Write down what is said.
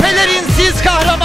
pelerin siz kahraman.